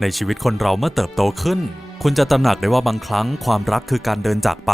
ในชีวิตคนเราเมื่อเติบโตขึ้น คุณจะตระหนักได้ว่าบางครั้งความรักคือการเดินจากไป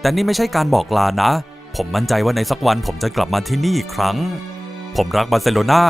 แต่นี่ไม่ใช่การบอกลานะ ผมมั่นใจว่าในสักวันผมจะกลับมาที่นี่อีกครั้ง ผมรักบาร์เซโลนา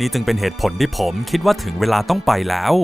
นี่จึงเป็นเหตุผลที่ผมคิดว่าถึงเวลาต้องไปแล้ว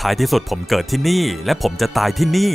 ท้ายที่สุดผมเกิดที่นี่ และผมจะตายที่นี่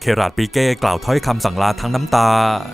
เคราดปีเก้กล่าวถ้อยคำสั่งลาทั้งน้ำตา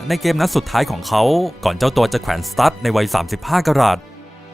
ในเกมนัดสุดท้ายของเขา ก่อนเจ้าตัวจะแขวนสตั๊ดในวัย 35 กรัต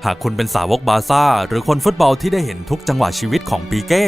หากคุณเป็นสาวกบาซ่า หรือคนฟุตบอลที่ได้เห็นทุกจังหวะชีวิตของปีเก้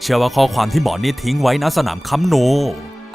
เชื่อว่าข้อความที่หมอนี่ทิ้งไว้ณสนามคัมนู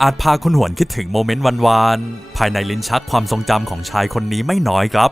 อาจพาคุณหวนคิดถึงโมเมนต์วานๆภายในลิ้นชักความทรงจำของชายคนนี้ไม่น้อยครับ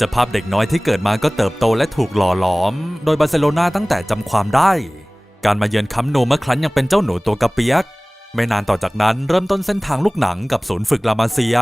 จะภาพเด็กน้อยที่เกิดมาก็เติบโตและถูกหล่อหลอม โดยบาร์เซโลนาตั้งแต่จำความได้ การมาเยือนคัมนูเมื่อครั้นยังเป็นเจ้าหนูตัวกระเปียก ไม่นานต่อจากนั้นเริ่มต้นเส้นทางลูกหนังกับศูนย์ฝึกลามาเซีย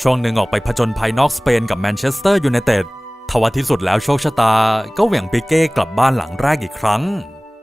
ช่วงหนึ่งออกไปผจญภัยนอกสเปนกับแมนเชสเตอร์ยูไนเต็ด ทว่าที่สุดแล้วโชคชะตาก็เหวี่ยงปิเก้กลับบ้านหลังแรกอีกครั้ง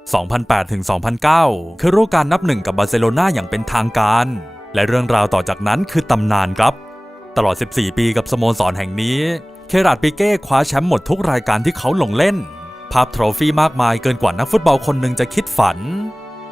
2008ถึง2009 คือฤดูกาลนับหนึ่งกับบาร์เซโลนาอย่างเป็นทางการ และเรื่องราวต่อจากนั้นคือตำนานครับ ตลอด 14 ปีกับสโมสรแห่งนี้ เคราดปิเก้คว้าแชมป์หมดทุกรายการที่เขาลงเล่น ภาพทรฟี่มากมายเกินกว่านักฟุตบอลคนหนึ่งจะคิดฝัน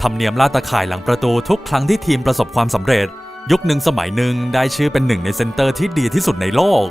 ธรรมเนียมล่าตาข่ายหลังประตูทุกครั้งที่ทีมประสบความสำเร็จ ยุคหนึ่งสมัยหนึ่งได้ชื่อเป็นหนึ่งในเซนเตอร์ที่ดีที่สุดในโลก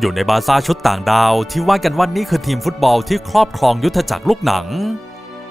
อยู่ในบาซ่าชุดต่างดาวที่ว่ากันว่านี่คือทีมฟุตบอลที่ครอบครองยุทธจักรลูกหนัง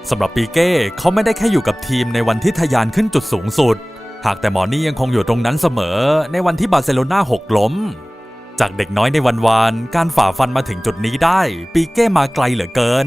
สำหรับปีเก้เขาไม่ได้แค่อยู่กับทีมในวันที่ทะยานขึ้นจุดสูงสุด หากแต่หมอนี่ยังคงอยู่ตรงนั้นเสมอในวันที่บาร์เซโลนาหกล้ม จากเด็กน้อยในวันวานการฝ่าฟันมาถึงจุดนี้ได้ ปีเก้มาไกลเหลือเกิน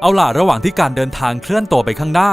เอาล่ะระหว่างที่การเดินทางเคลื่อนตัวไปข้างหน้า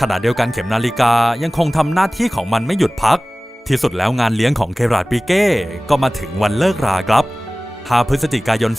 ขณะเดียวกันเข็มนาฬิกายังคงทำหน้าที่ของมันไม่หยุดพัก ที่สุดแล้วงานเลี้ยงของเคราดปีเก้ก็มาถึงวันเลิกราครับ 5 พฤศจิกายน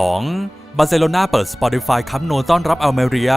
2022 บาร์เซโลนาเปิด Spotify คัมโนต้อนรับอัลเมเรีย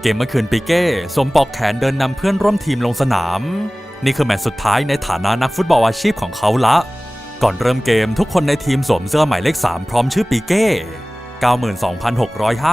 เกมเมื่อคืนปีเก้สวมปลอกแขนเดินนำเพื่อนร่วมทีมลงสนาม นี่คือแมตช์สุดท้ายในฐานะนักฟุตบอลอาชีพของเขาละ ก่อนเริ่มเกมทุกคนในทีมสวมเสื้อหมายเลข 3 พร้อมชื่อปีเก้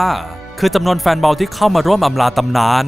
92,605 คือจำนวนแฟนบอลที่เข้ามาร่วมอำลาตำนาน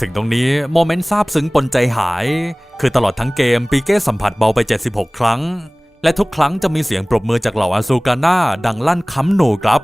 ถึงตรงนี้โมเมนต์ซาบซึ้งปนใจหาย คือตลอดทั้งเกมปีเก้สัมผัสบอลไป 76 ครั้ง และทุกครั้งจะมีเสียงปรบมือจากเหล่าอาซูกาน่าดังลั่นค้ำหนูครับ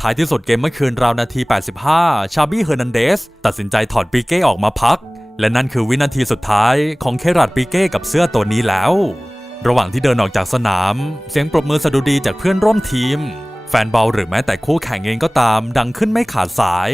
ท้ายที่สุดเกมเมื่อคืนราวนาที 85 ชาบี้เฮอร์นันเดส ตัดสินใจถอดปีเก้ออกมาพัก และนั่นคือวินาทีสุดท้ายของเคราดปีเก้กับเสื้อตัวนี้แล้ว ระหว่างที่เดินออกจากสนาม เสียงปรบมือสะดุดีจากเพื่อนร่วมทีม แฟนบอลหรือแม้แต่คู่แข่งเองก็ตาม ดังขึ้นไม่ขาดสาย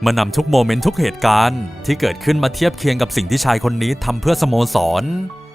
เมื่อนำทุกโมเมนต์ทุกเหตุการณ์ที่เกิดขึ้นมาเทียบเคียงกับสิ่งที่ชายคนนี้ทำเพื่อสโมสร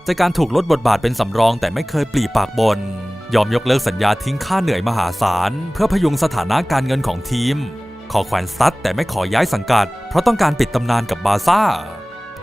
จากการถูกลดบทบาทเป็นสำรองแต่ไม่เคยปลีปากบน ยอมยกเลิกสัญญาทิ้งค่าเหนื่อยมหาศาล เพื่อพยุงสถานะการเงินของทีม ขอแขวนสตัดแต่ไม่ขอย้ายสังกัด เพราะต้องการปิดตำนานกับบาซ่า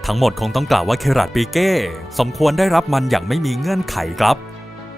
ทั้งหมดคงต้องกล่าวว่าเคราดปีเก้สมควรได้รับมันอย่างไม่มีเงื่อนไขครับ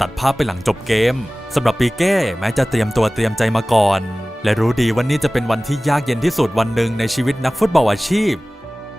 ตัดภาพไปหลังจบเกมสำหรับปีเก้แม้จะเตรียมตัวเตรียมใจมาก่อน และรู้ดีว่านี่จะเป็นวันที่ยากเย็นที่สุดวันหนึ่งในชีวิตนักฟุตบอลอาชีพ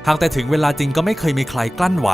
หากแต่ถึงเวลาจริงก็ไม่เคยมีใครกลั้นไหว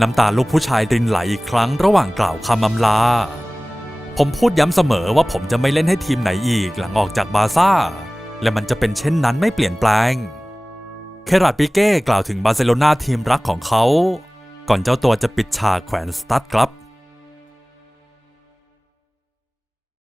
น้ำตาลูกผู้ชายรินไหลอีกครั้งระหว่างกล่าวคำอำลา ผมพูดย้ำเสมอว่าผมจะไม่เล่นให้ทีมไหนอีกหลังออกจากบาร์ซ่า และมันจะเป็นเช่นนั้นไม่เปลี่ยนแปลง เคราดปิเก้กล่าวถึงบาร์เซโลนาทีมรักของเขา ก่อนเจ้าตัวจะปิดฉากแขวนสตั๊ดครับ